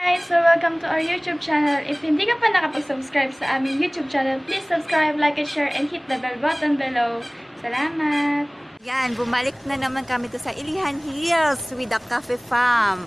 guys! So, welcome to our YouTube channel. If hindi ka pa nakapag-subscribe sa aming YouTube channel, please subscribe, like, and share, and hit the bell button below. Salamat! Yan, bumalik na naman kami to sa Ilihan Hills with the Cafe Farm.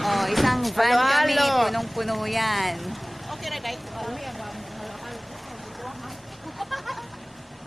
Oh, isang van Halo, kami, punong-puno yan. Okay na guys.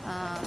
Ah,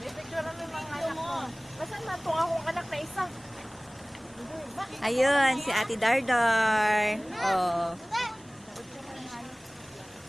May picture na yung mga anak mo. Basta na itong akong anak na isa. Ayun, si Ate Dardar. Oh,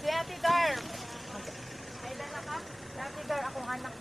Si Ate Dar. May dala ka? Si Ate Dar, akong anak.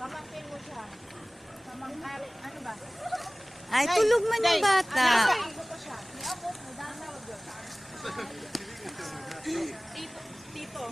Pamangkin mo siya. Pamangkin, ano ba? ay tulog man yung bata. Ako ko siya. Ni Amo, madana mo doon. Tito. Tito.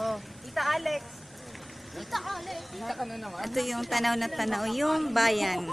Oh, Tita Alex. Ito yung tanaw na tanaw, yung bayan.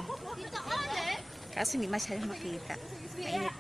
Kaso hindi masyadong makita. Ayun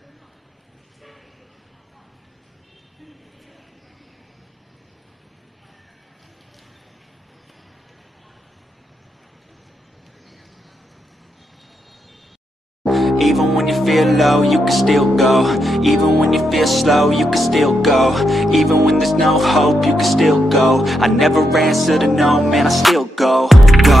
Even when you feel low, you can still go. Even when you feel slow, you can still go. Even when there's no hope, you can still go. I never answer to no, man, I still go. Go,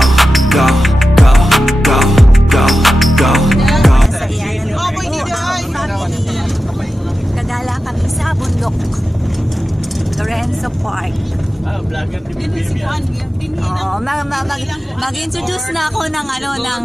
go, go, go, go, go, go. Kagala kami sa bundok. Lorenzo Park. Oo, mag, mag, mag, mag-introduce na ako ng ano, ng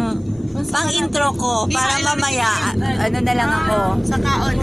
pang-intro ko para mamaya, ano na lang ako. Sa kaon.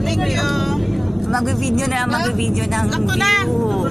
Thank you. Mag-video na lang, mag-video ng view.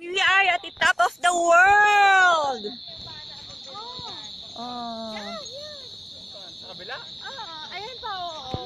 We are at the top of the world! Oh. Ayan pa, oo.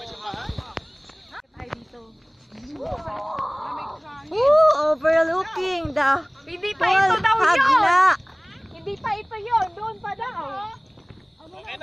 Woo! Overlooking the Hindi whole Hagna. Hindi pa ito yun. Doon pa daw.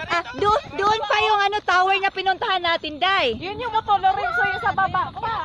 Ah, doon, doon pa yung ano tower na pinuntahan natin, Day. Yun yung motor Lorenzo yung sa baba pa.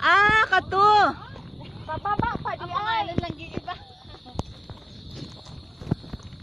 Ah, kato. Sa baba pa di ay.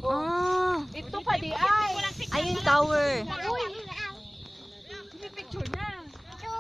Oh, Ito pa di ay. ayun tower. Uy. Hindi picture na.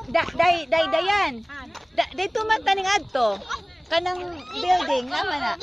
Da, day, day, dayan. Da, day tumantaning adto. Kanang building, naman na.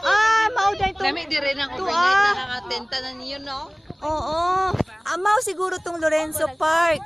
Ah, mao day to. Kami di rin ang To, overnight ah. na nakatenta na niyo, no? Oo. Mao siguro tong Lorenzo Park.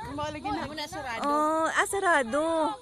Oh, ah, sarado.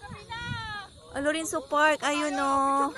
Ah, Lorenzo Park, ayun oh.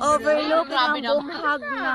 Overlook ang buhag na.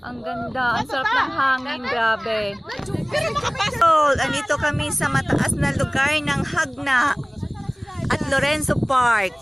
Ang ganda. Ang sarap ng hangin. Grabe. So, andito kami sa mataas na lugar ng Hagna at Lorenzo Park.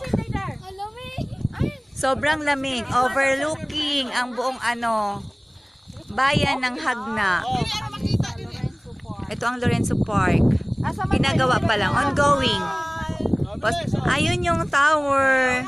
Sobrang lamig. Overlooking ang buong ano, bayan ng Hagna. Ito ang Lorenzo Park. Ginagawa pa lang. Ongoing. Ayun yung tower.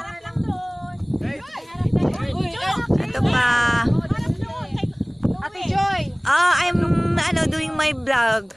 Ito pa. Ate Joy. Ah, I'm ano doing my vlog.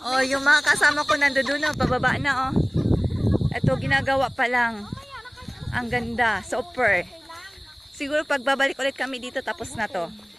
Oh, yung mga kasama ko nandoon na, pababa na oh. Ito ginagawa pa lang. Ang ganda, super. Siguro pagbabalik ulit kami dito tapos na to.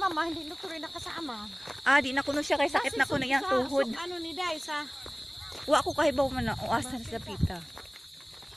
Mama hindi na tuloy nakasama. Ah, di na kuno siya kay sakit na kuno yung tuhod. ano ni Day sa Wa ko kahibaw man na uasan sa pita.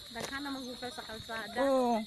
daghan na magbuka sa kalsada. Oh.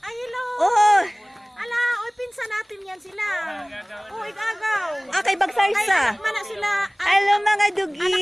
Ay hello. Oh, Ala, oy pinsan natin yan sila. Oh, igagaw. ah kay Bagsarsa. Mana sila. Hello mga Ako dugi.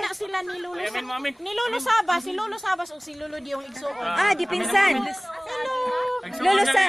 na sila ni Lolo Sabas. Ni Lolo Sabas, si Lolo Sabas o si Lolo Diong igsuon. Ah, di pinsan. Hello. Lolo sa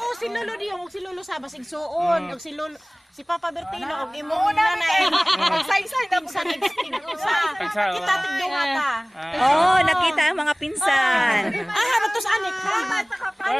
Oh, si Lolo Diong o si Lolo Sabas igsuon. O si Lolo si Papa Bertino og imong nanay. Magsaysay na pinsan igsusa. Kita tigdunga ta. Oh, nakita ang mga pinsan. Ah, hamat to sa anik. Ha?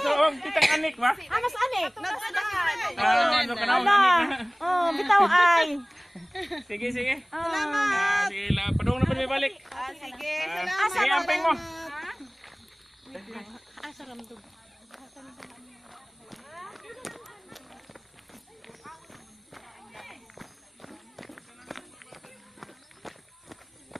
So, oh, kitang anik ba? Anik. Ah, ano ka na Ala. Oh, bitaw ay. Sige, sige. Salamat. Ah, sige, la, padung na pa may balik. Ah, sige. Ah, sige, ampeng mo. Asa ramdog.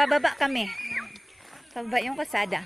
Pababa kami. Pababa yung kasada.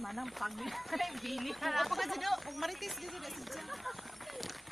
Manang pag bili. Ka sa do? Pag marites ka sa do.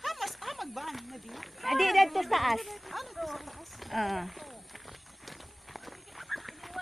Hamas, ah, magban. Nabi. Adi, dito sa taas. Ah.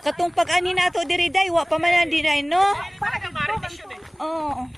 Katong pag-ani na to diri day, wa pa man di day, no? Para kang marites yun eh. Oo.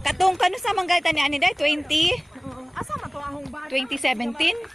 Katong kano sa manggata ni ani day 20 Asa man to ahong ba? 2017?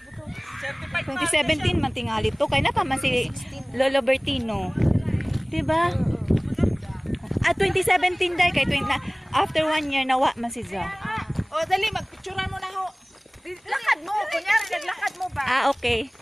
2017 man tingali to kay na pa man si Lolo Bertino. 'Di ba? Ah 2017 day kay 20 na, after one year nawa man si Za. O, dali, magpicturean mo na ho. Lakad mo, kunyari, naglakad mo ba? Ah okay.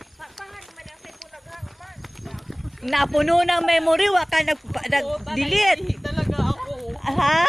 Napuno ng memory wa ka nag, nag-delete. Talaga ako. Ha?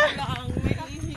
Ihi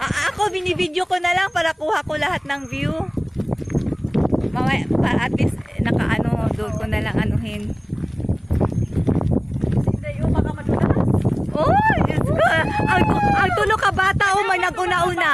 ako. Binibideo ko na lang para kuha ko lahat ng view. Mga, para at least, nakaano, doon ko na lang anuhin. Oh, Diyos ko. Ang, ang tulo ka bata, oh, may naguna-una.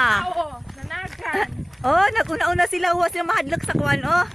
Oh, naguna-una sila, huwas sila mahadlok sa kuwan, oh.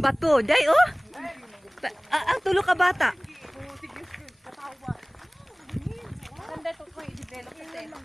Bato, day, oh. Ah, ang tulo ka bata.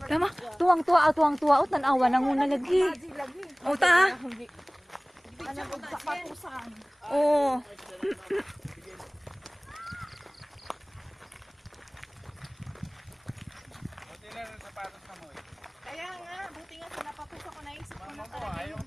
Tama, tuwang-tuwa, ah, tuwang-tuwa, oh, tanawa, nanguna lagi. Oh, ta. Oh. Kaya nga, buti nga sa napapusa ko naisip ko na talaga yung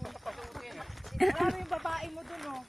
Grabe yung babae mo dun, oh.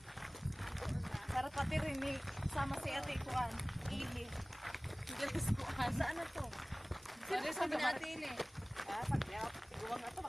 Para pati rin, may sama si ate kuan. Kuan. Saan na to? Sino sabi natin eh? Ah, pagyaw. Iguwa nga to.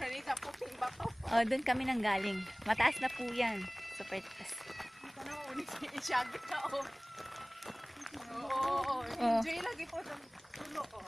Halika po, timba to. Oh, doon kami nang galing. Mataas na po yan. Super taas. Ito na, ulit si Ishagit na, oh. Oo, oo. Oh. Enjoy lagi po sa tulo, oh.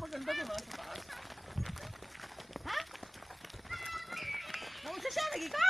Maganda ba ba sa taas? Ha? Naunsa siya, lagi ka?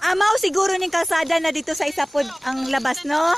Amaw siguro ning kalsada na dito sa isapod ang labas, no?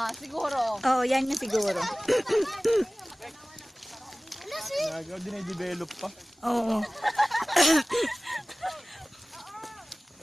Ah, siguro. Oo, oh, yan yung siguro. Nagaw din ay develop pa. Oo.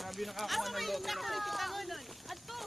Grabe nakakuha ng lote na to.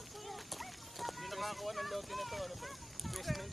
Hindi nakakuha ng lote na to. Ano to? Investment.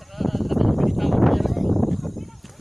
Saka laki ng binitawan ko yan.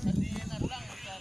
Sa DNR lang. Sa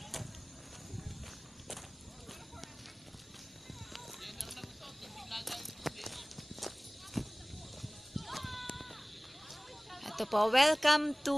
Ito po, welcome to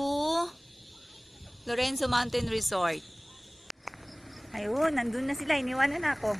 Lorenzo Mountain Resort. Ayun, nandun na sila. Iniwanan na ako.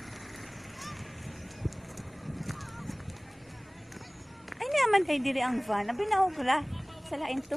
Ay, naman kay diri ang van. Abi na ko la. Salain to.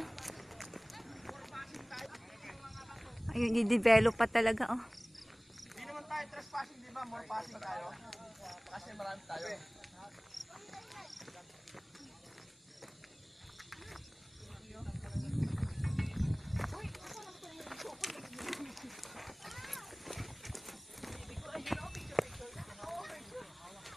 Ayun, i-develop pa talaga, oh. Hindi naman tayo trespassing, di ba? More passing tayo. Kasi marami tayo.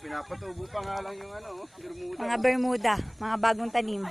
Pinapatubo pa nga lang yung ano, oh, Bermuda. Mga Bermuda, mga bagong tanim.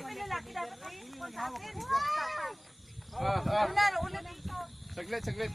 Ah, ah. Saglit, saglit.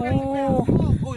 Oh,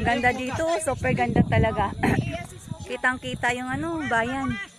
ganda dito. Super ganda talaga. Kitang-kita yung ano, bayan. Ayan.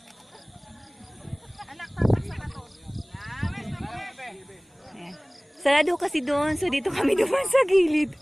Sarado kasi doon, so dito kami duman sa gilid.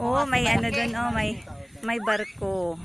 Oh, may ano doon, oh, may may barko.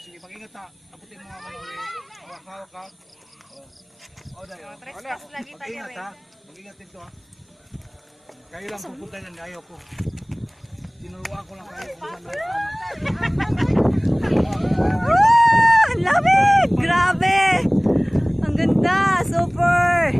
Sige, pag-ingat ha. Abutin mo nga mga Hawak-hawak ka. Oh, dahil. Trespass lagi tayo Mag-ingat eh. ha. Mag-ingat dito ha. Kayo lang pupunta yan, ayaw ko. Tinuruan ko lang kayo ang ang lamig! Grabe! Ang ganda! Super!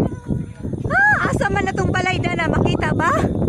Ah, asa man na tong balay na Makita ba?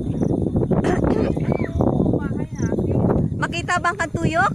Makita bang katuyok?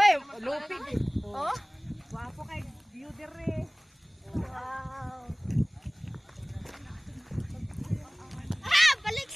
Uy, lupit. Oh. Wapo kay view dire. Wow. Ah, balik.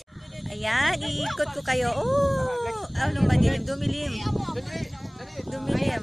Ayan, iikot ko kayo. Oh, ano ba dilim, dumilim. Dumilim. Ma'am.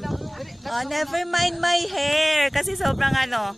Oh, never mind my hair. Kasi sobrang ano.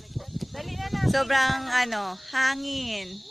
Sobrang ano, hangin.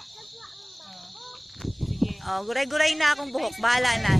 Oh, guray-guray na akong buhok. Bahala na.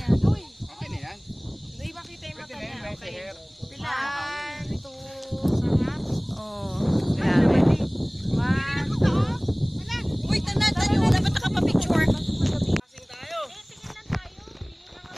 Oh, grabe. Uy, tanan, tanan. Wala ba nakapapicture?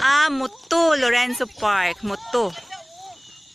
Ah, Mutu, Lorenzo Park. Mutu.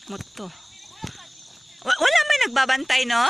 Muto. Wa- Wala may nagbabantay, no?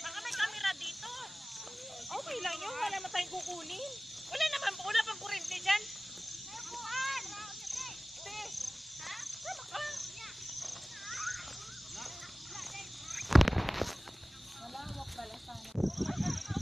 Baka may camera dito. Okay lang yun. Wala naman tayong kukunin. Wala naman. Wala pang kurente dyan.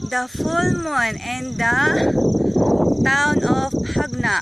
The full moon and the town of Hagna.